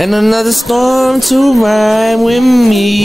And another storm to ride with me.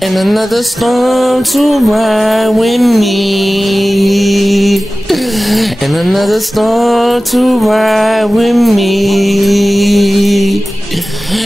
And another storm to ride with me. And another storm to ride with me.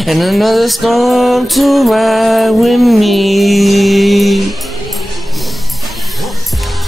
And another storm to ride with me.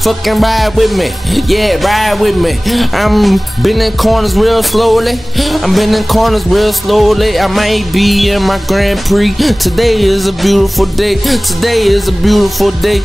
Fucking ride with me, yeah, ride with me. I'm bending corners real slowly. I'm bending corners real slowly. I might be in my Grand Prix. Today is a beautiful day. Today is a beautiful day.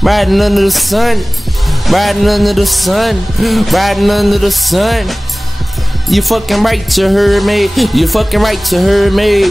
Riding under the sun, riding under the sun, riding under the sun. You fucking right, you heard me. You fucking right, you heard me.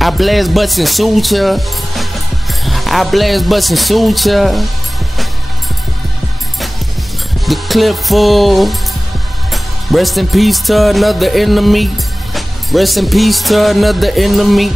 I blast butts and shoot ya. I blast bust and shoot ya. The clip full. Rest in peace to another enemy. Rest in peace to another enemy.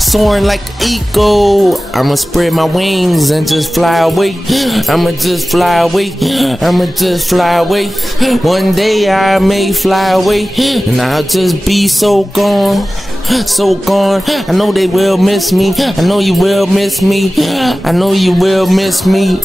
Soaring like an eagle. I'ma spread my wings and just fly away. I'ma just fly away. I'ma just fly away. One day I may fly away. And I'll just be so gone so gone. I know they will miss me. I know you will miss me. I know you will miss me.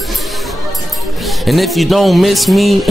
And if you don't miss me,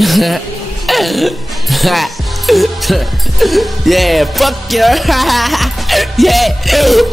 yeah, fuck you. yeah,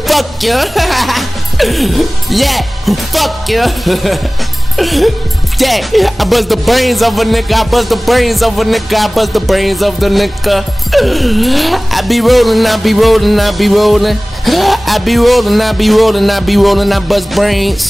fuck you. yeah, fuck you. Yeah, I bust the brains of a nigga, I bust the brains of a nigga, I bust the brains of the nigga. I be rolling, I be rolling, I be rolling. I be rolling, I be rolling, I be rolling, I bust brains.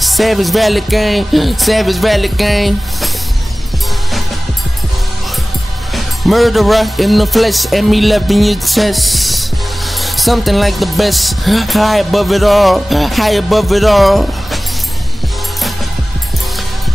Savage Valley gang, Savage Valley gang. Murderer in the flesh, M11 in your chest. Something like the best, high above it all, high above it all.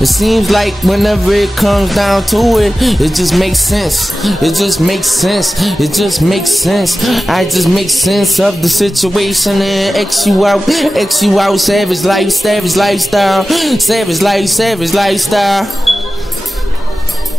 It seems like whenever it comes down to it, it just makes sense. It just makes sense. It just makes sense. I just make sense of the situation and X you out, X you out. Savage life, savage lifestyle, savage life, savage lifestyle.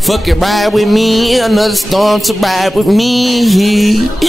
Fuck it, ride with me. Another storm to ride with me.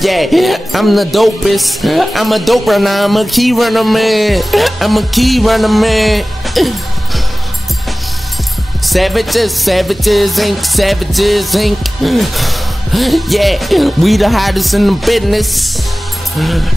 yeah, I'm the dopest. I'm a dope runner. I'm a key runner, man. I'm a key runner, man. Savages, Savages Inc., Savages Inc. yeah, we the hottest in the business.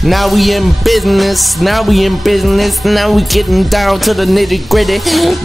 Now we in business, now we in business, now we getting down to the nitty gritty,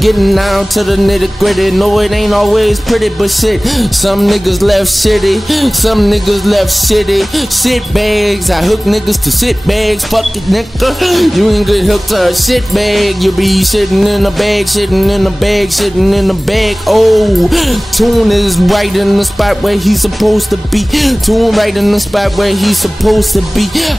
getting down to the nitty gritty. No, it ain't always pretty, but shit, some niggas left shitty, some niggas left shitty. Shit bags, I hook niggas to shit bags, fuck it, nigga. You ain't get hooked to a shit bag, you be sitting in a bag, sitting in a bag, sitting in a bag. Oh, Tune is right in the spot where he's supposed to be. Tune right in the spot where he's supposed to be.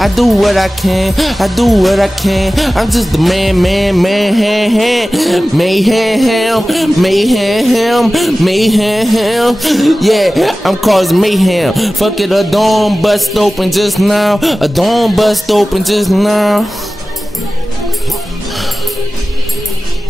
I do what I can, I do what I can. I'm just the man, man, man, hand, hand. Mayhem, mayhem, mayhem. Yeah, I'm causing mayhem. Fuck it, a dawn bust open just now. A dawn bust open just now.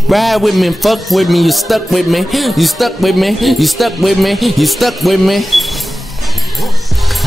Ride with me, fuck with me, you stuck with me, you stuck with me, you stuck with me, you stuck with me.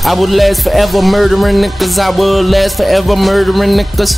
I would last forever murdering niggas. I would last forever murdering niggas.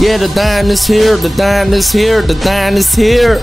Yeah, the dine is here, the dine is here, the dine is here.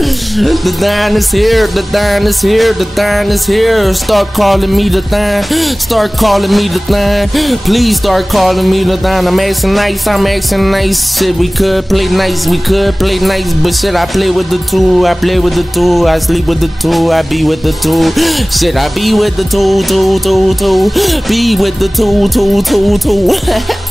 The dine is here, the dine is here, the dine is here. Start calling me the dine, start calling me the dine. Please start calling me the dine. I'm acting nice, I'm acting nice. Shit, we could play nice, we could play nice, but shit, I play with the two, I play with the two, I sleep with the two, I be with the two. Shit, I be with the two, two, two, two, be with the two, two, two, two.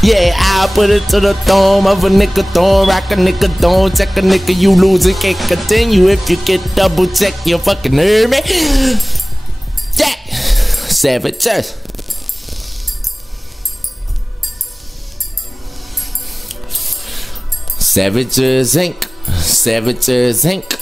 Yeah, I put it to the thumb of a nigga thumb, rock a nigga thumb, check a nigga, you lose and can't continue if you get double check, you fucking heard me. Yeah, savages. Savages Inc. Savages Inc.